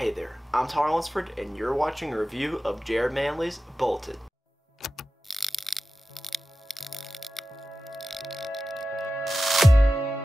Hey there, I'm Tom Lunsford, and you're watching a review of Jared Manley's Bolted.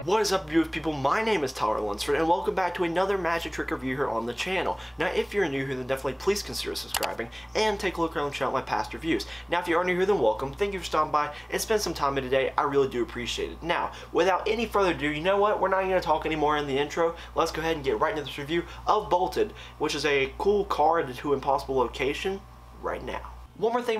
What is up viewers people, my name is Tyler Lunsford and welcome back to another magic trick review here on the channel. Now if you're new here then definitely please consider subscribing and take a look around the channel at my past reviews. Now if you are new here then welcome, thank you for stopping by and spend some time today, I really do appreciate it. Now without any further ado, you know what, we're not going to talk anymore in the intro, let's go ahead and get right into this review of Bolted, which is a cool card to impossible location right now. One more thing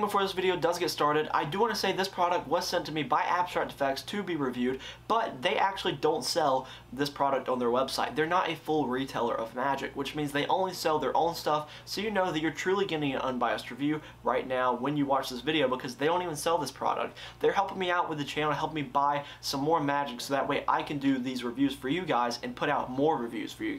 before this video does get started, I do want to say this product was sent to me by Abstract Effects to be reviewed, but they actually don't sell this product on their website. They're not a full retailer of Magic, which means they only sell their own stuff, so you know that you're truly getting an unbiased review right now when you watch this video because they don't even sell this product. They're helping me out with the channel, helping me buy some more Magic so that way I can do these reviews for you guys and put out more reviews for you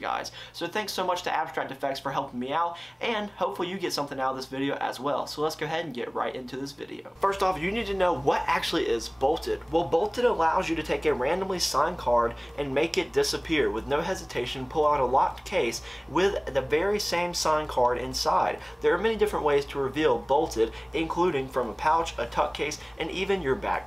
guys. So thanks so much to Abstract Effects for helping me out, and hopefully you get something out of this video as well. So let's go ahead and get right into this video. First off, you need to know what actually is Bolted. Well, Bolted allows you to take a randomly signed card and make it disappear with no hesitation, pull out a locked case with the very same signed card inside. There are many different ways to reveal Bolted, including from a pouch, a tuck case, and even your back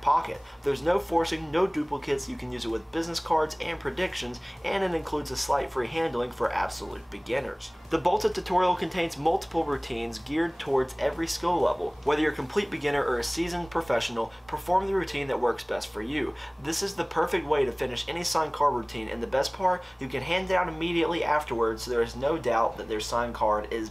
pocket. There's no forcing, no duplicates, you can use it with business cards and predictions, and it includes a sleight free handling for absolute beginners. The Bolted tutorial contains multiple routines geared towards every skill level. Whether you're a complete beginner or a seasoned professional, perform the routine that works best for you. This is the perfect way to finish any signed card routine, and the best part, you can hand it out immediately afterwards so there is no doubt that their signed card is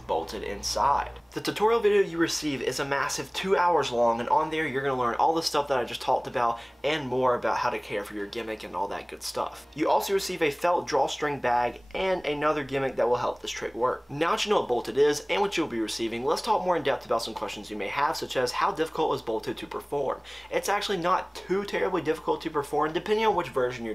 bolted inside. The tutorial video you receive is a massive two hours long and on there you're going to learn all the stuff that I just talked about and more about how to care for your gimmick and all that good stuff. You also receive a felt drawstring bag and another gimmick that will help this trick work. Now that you know what bolted is and what you'll be receiving, let's talk more in depth about some questions you may have such as how difficult is bolted to perform. It's actually not too terribly difficult to perform depending on which version you're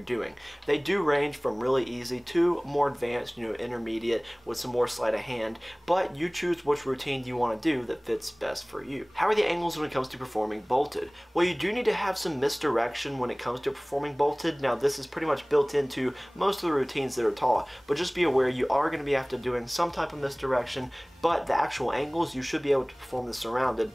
doing. They do range from really easy to more advanced, you know, intermediate with some more sleight of hand, but you choose which routine you want to do that fits best for you. How are the angles when it comes to performing bolted? Well, you do need to have some misdirection when it comes to performing bolted. Now, this is pretty much built into most of the routines that are taught, but just be aware you are going to be after doing some type of misdirection, but the actual angles, you should be able to perform this surrounded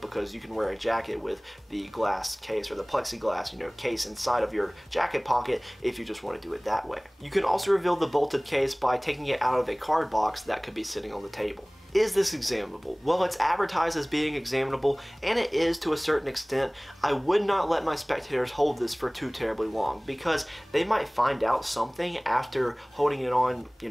because you can wear a jacket with the glass case or the plexiglass, you know, case inside of your jacket pocket if you just want to do it that way. You can also reveal the bolted case by taking it out of a card box that could be sitting on the table. Is this examinable? Well, it's advertised as being examinable, and it is to a certain extent. I would not let my spectators hold this for too terribly long because they might find out something after holding it on, you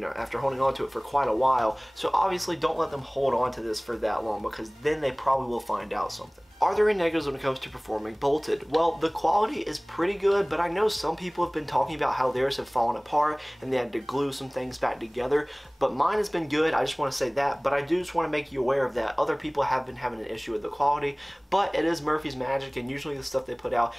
know, after holding on to it for quite a while. So obviously don't let them hold on to this for that long because then they probably will find out something. Are there any negatives when it comes to performing bolted? Well, the quality is pretty good, but I know some people have been talking about how theirs have fallen apart and they had to glue some things back together, but mine has been good. I just want to say that, but I do just want to make you aware of that. Other people have been having an issue with the quality, but it is Murphy's Magic, and usually the stuff they put out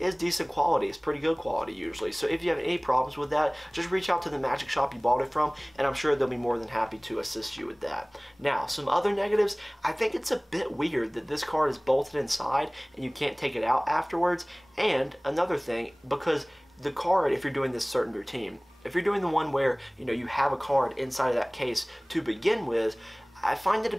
is decent quality. It's pretty good quality usually. So if you have any problems with that, just reach out to the magic shop you bought it from, and I'm sure they'll be more than happy to assist you with that. Now, some other negatives, I think it's a bit weird that this card is bolted inside and you can't take it out afterwards. And another thing, because the card, if you're doing this certain routine, if you're doing the one where, you know, you have a card inside of that case to begin with, I find it a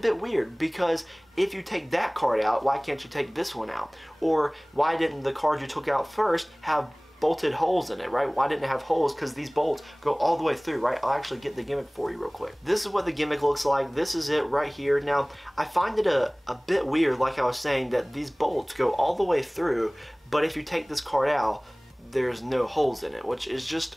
bit weird because if you take that card out, why can't you take this one out? Or why didn't the card you took out first have bolted holes in it, right? Why didn't it have holes? Because these bolts go all the way through, right? I'll actually get the gimmick for you real quick. This is what the gimmick looks like. This is it right here. Now, I find it a, a bit weird, like I was saying, that these bolts go all the way through, but if you take this card out, there's no holes in it, which is just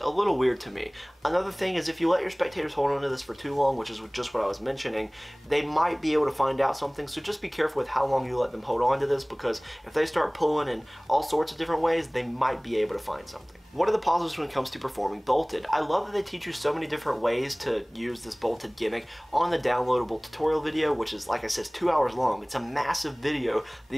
a little weird to me. Another thing is if you let your spectators hold on to this for too long, which is just what I was mentioning, they might be able to find out something, so just be careful with how long you let them hold on to this, because if they start pulling in all sorts of different ways, they might be able to find something. What are the positives when it comes to performing bolted? I love that they teach you so many different ways to use this bolted gimmick on the downloadable tutorial video, which is, like I said, two hours long. It's a massive video that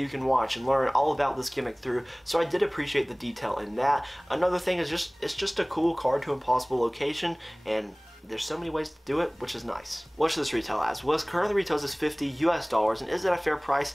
you can watch and learn all about this gimmick through, so I did appreciate the detail in that. Another thing is just, it's just a cool card to impossible location, and there's so many ways to do it, which is nice. What should this retail as? Well, this currently retails as 50 US dollars, and is that a fair price?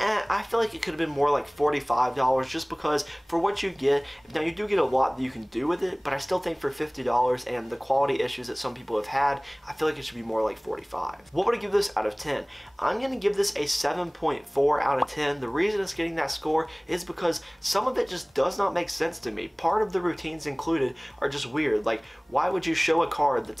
And I feel like it could have been more like $45 just because for what you get, now you do get a lot that you can do with it, but I still think for $50 and the quality issues that some people have had, I feel like it should be more like 45. What would I give this out of 10? I'm going to give this a 7.4 out of 10. The reason it's getting that score is because some of it just does not make sense to me. Part of the routines included are just weird. Like, why would you show a card that's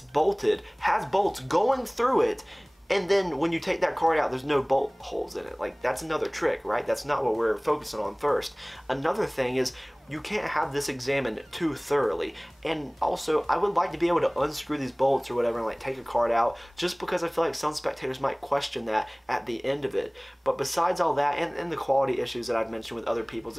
bolted, has bolts going through it, and then when you take that card out, there's no bolt holes in it. Like, that's another trick, right? That's not what we're focusing on first. Another thing is you can't have this examined too thoroughly. And also, I would like to be able to unscrew these bolts or whatever and like take a card out just because I feel like some spectators might question that at the end of it. But besides all that and, and the quality issues that I've mentioned with other people's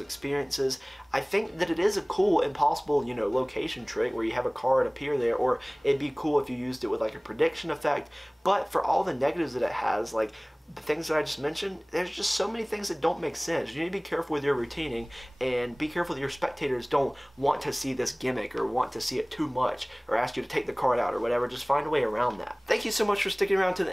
experiences, I think that it is a cool and possible, you know, location trick where you have a card appear there or it'd be cool if you used it with like a prediction effect. But for all the negatives that it has, like the things that I just mentioned, there's just so many things that don't make sense. You need to be careful with your routining and be careful that your spectators don't want to see this gimmick or want to see it too much or ask you to take the card out or whatever. Just find a way around that. Thank you so much for sticking around to the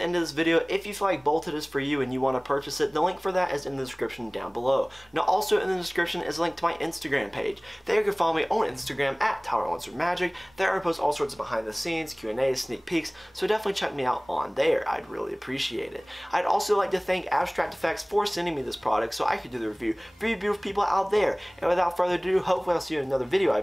end of this video. If you feel like Bolted is for you and you want to purchase it, the link for that is in the description down below. Now also in the description is a link to my Instagram page. There you can follow me on Instagram at TylerLunsfordMagic. There I post all sorts of behind the scenes, Q&A, sneak peeks, so definitely check me out on there. I'd really appreciate it. I'd also also like to thank Abstract Effects for sending me this product so I could do the review for you beautiful people out there. And without further ado, hopefully I'll see you in another video I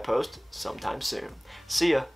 post sometime soon. See ya!